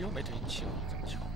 又没推进器了，这么巧。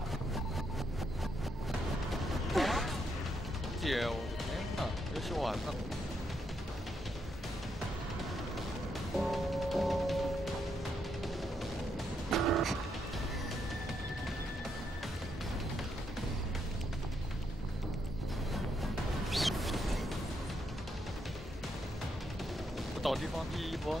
倒地方第一波。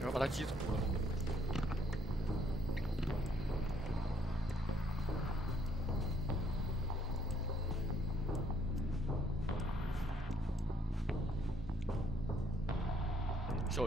然后把他击吐了。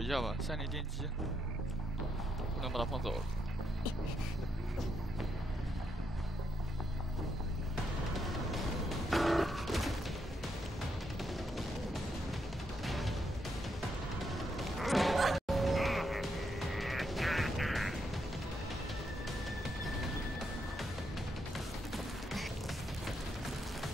一下吧，三连电击，不能把他放走。了。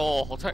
哦好菜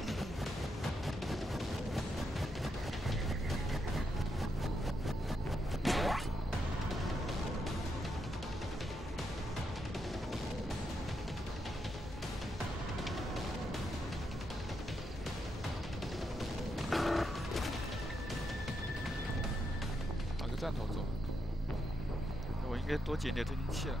该多捡点推进器了。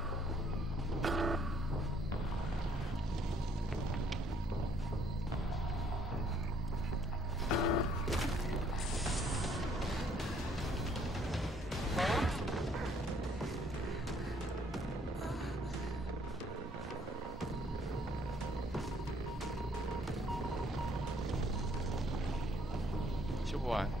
修不完。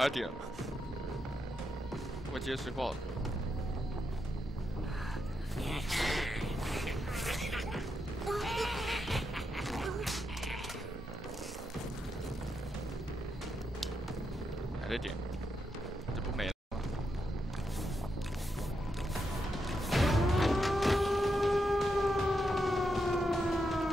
还点了，我接水爆了。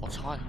好差呀！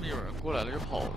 没有人过来了就跑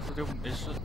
他就没事。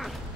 Ah!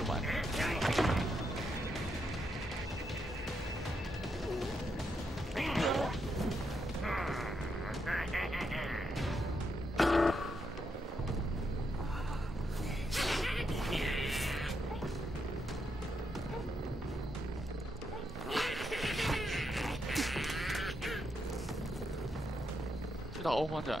到欧皇展，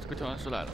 这个调音师来了。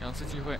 两次机会。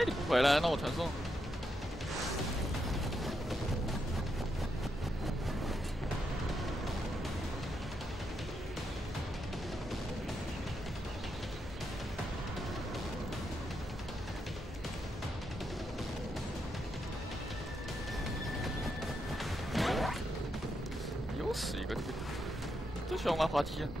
滑梯。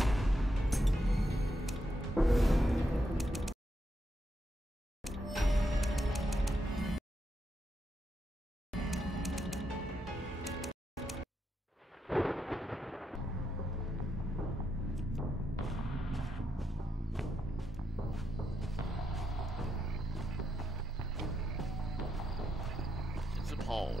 hole.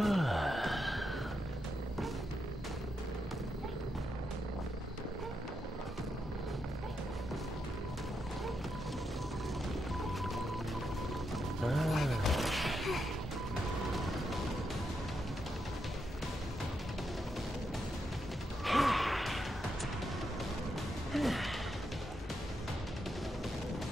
唉。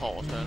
这个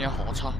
这边好差。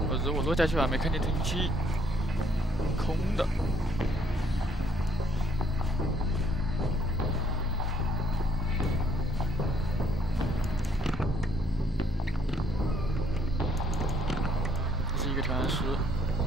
我如果落下去还没看见天气，空的。这是一个调香师，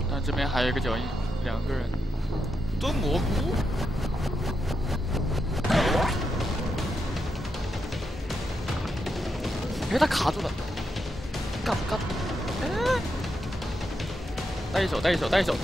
但这边还有一个脚印，两个人炖蘑菇。哎，他卡住了，干不干？哎，带一手，带一手，带一手。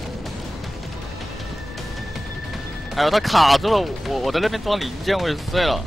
哎呦，他卡住了，我我在那边装零件，我也是醉了。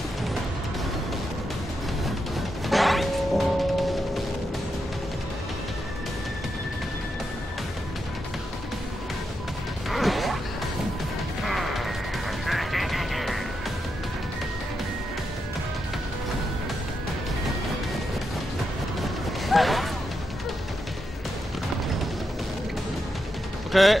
OK，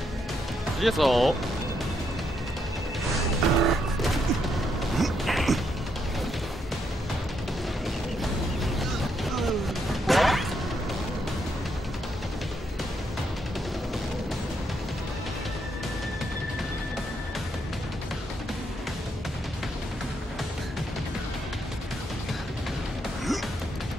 直接走。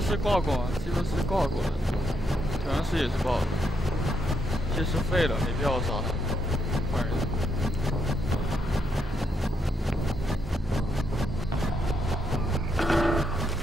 是挂过，其实是挂过。的，调香师也是挂的，其实废了，没必要杀，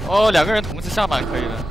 哦，两个人同时下板可以的。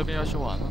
这边要修完了，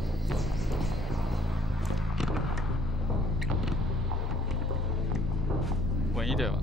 稳一点吧。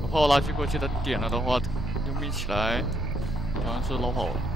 我怕我拉去过去，他点了的话，佣兵起来，好像是老跑了。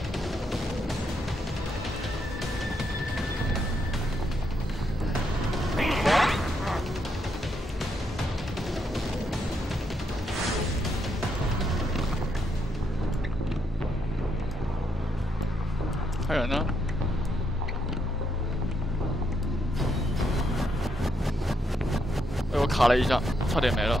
了一下差点没了。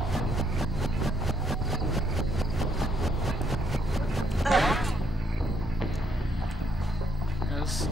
死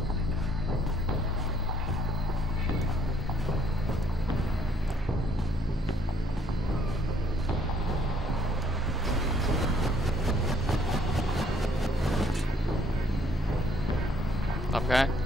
打不开。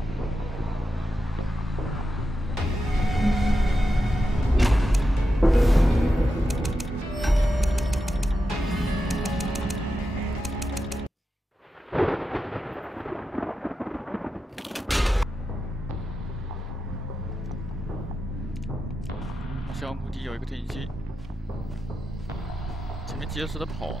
结实的跑。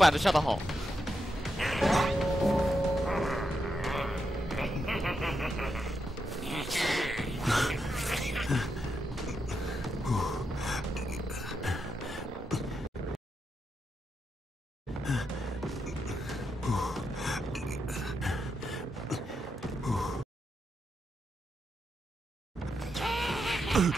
板子下的好。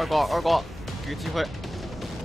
二挂二挂，给个机会，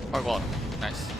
二挂，nice。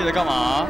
你在干嘛？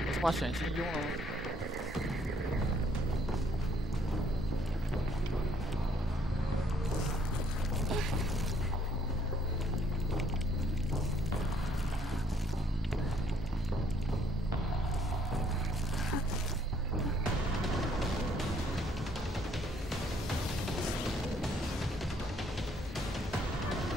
我这把显性用了吗？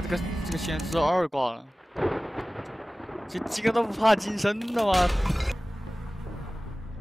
这个这个先知二挂了。这几个都不怕近身的吗？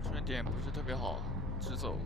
出现点不是特别好，直走。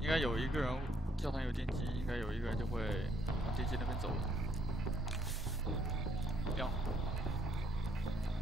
应该有一个人，教堂有电机，应该有一个人就会往电机那边走。亮，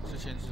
是先知。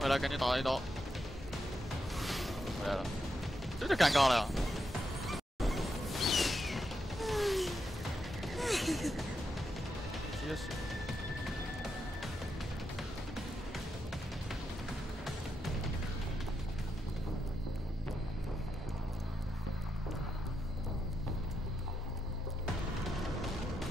回来，赶紧打他一刀。回来了，这就尴尬了呀。结实。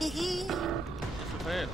也是废了。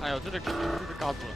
哎呦，这里这里嘎住了。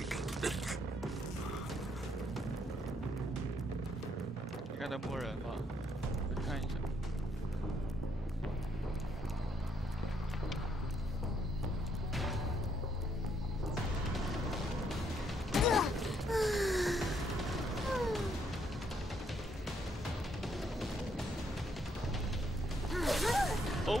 哦。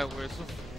这个板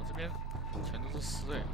我这边全都是尸哎。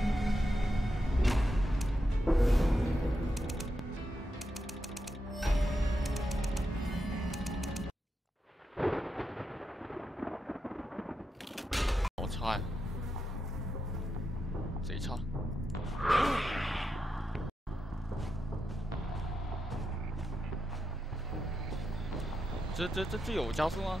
这这这这有加速吗？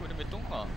我这没动啊。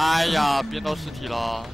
哎呀，变到尸体了。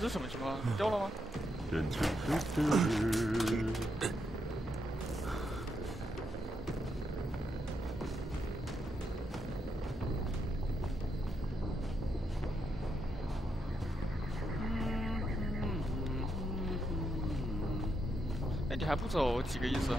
这什么情况？掉了吗？哎，你还不走，几个意思？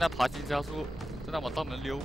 现在爬行加速，正在往大门溜。